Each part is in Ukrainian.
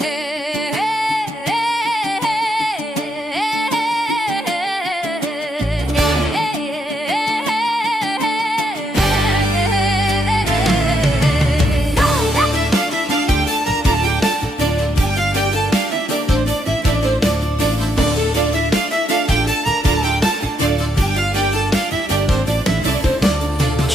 Hey.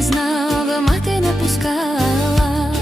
Не мати не пускала.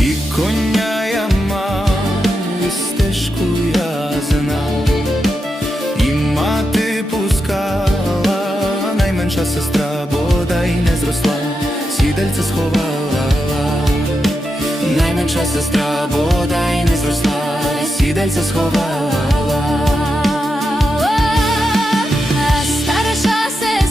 І коня я мав, і стежку я знав, і мати пускала, найменша сестра бодай не зросла, сідальце сховала, найменша сестра бодай не зросла, сідальце сховала.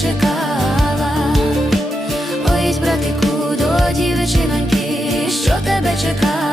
Чекала, ой, братику, до дівчиноньки, що тебе чекала.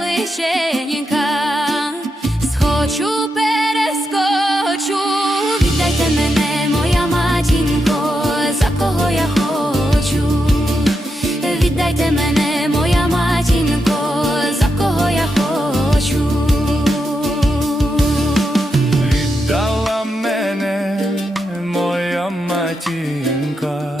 Матінка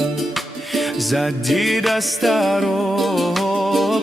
за діда старого,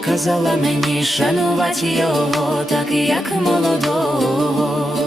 Казала мені шанувати його, так як молодого.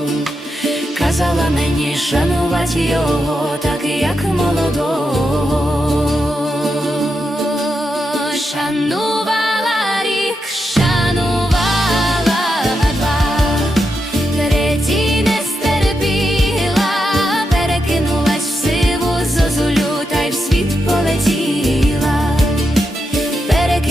Казала мені шанувати його, так як молодого.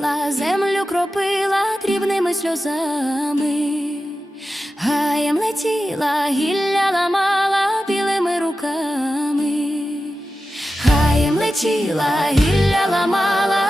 Летіла, землю кропила дрібними сльозами. Гаєм летіла, гілля ламала білими руками. Гаєм летіла, гілля ламала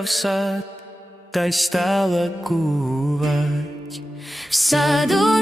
в сад та й стала кувать. В саду